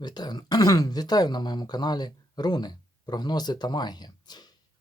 Вітаю, Вітаю на моєму каналі Руни, прогнози та магія.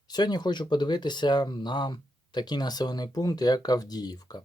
Сьогодні хочу подивитися на такий населений пункт, як Авдіївка.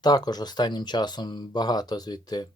Також останнім часом багато звідти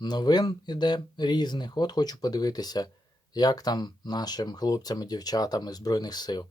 новин іде різних. От хочу подивитися, як там нашим хлопцям і дівчатам із Збройних сил.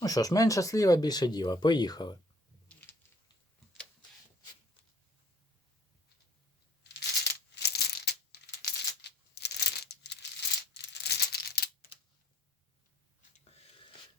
Ну що ж, менше сліва, більше діла. Поїхали.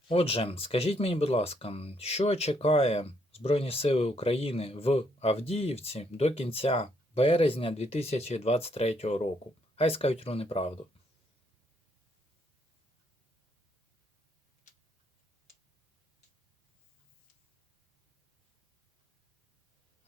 Отже, скажіть мені, будь ласка, що чекає Збройні Сили України в Авдіївці до кінця березня 2023 року? Хай скажуть руни правду.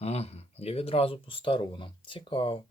Угу. І відразу пуста руна. Цікаво.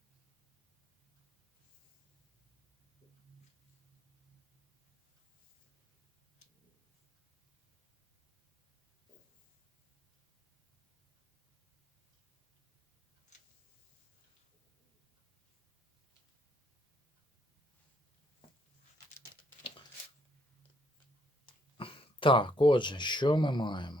Так, отже, що ми маємо?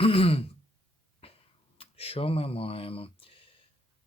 Що ми маємо?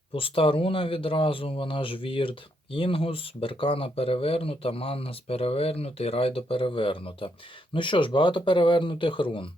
Пуста руна відразу, вона ж вірд. Інгус, Беркана перевернута, Маннас перевернутий, Райдо перевернута. Ну що ж, багато перевернутих рун.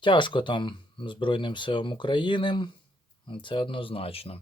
Тяжко там Збройним силам України. Це однозначно.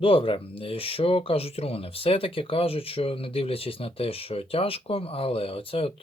Добре, що кажуть руни? Все-таки кажуть, що не дивлячись на те, що тяжко, але оце от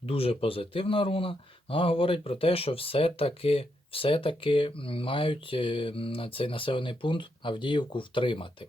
дуже позитивна руна. Вона говорить про те, що все-таки все-таки мають е, на цей населений пункт Авдіївку втримати.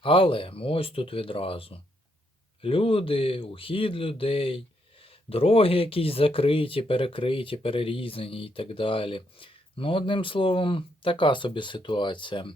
Але ось тут відразу. Люди, ухід людей, дороги якісь закриті, перекриті, перерізані і так далі. Ну, одним словом, така собі ситуація.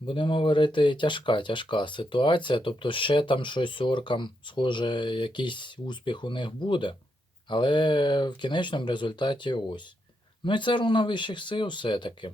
Будемо говорити, тяжка, тяжка ситуація. Тобто, ще там щось оркам, схоже, якийсь успіх у них буде. Але в кінечному результаті ось. Ну і це руна вищих сил все-таки.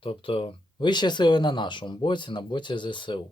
Тобто, вищі сили на нашому боці, на боці ЗСУ.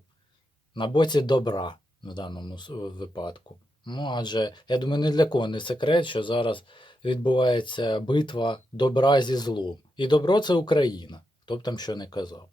На боці добра в даному випадку. Ну, адже, я думаю, ні для кого не секрет, що зараз відбувається битва добра зі злом. І добро це Україна. Хто б там що не казав.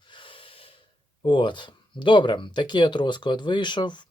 От. Добре, такий от розклад вийшов.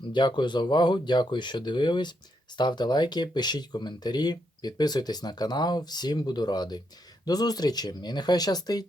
Дякую за увагу, дякую, що дивились. Ставте лайки, пишіть коментарі, підписуйтесь на канал, всім буду радий. До зустрічі і нехай щастить!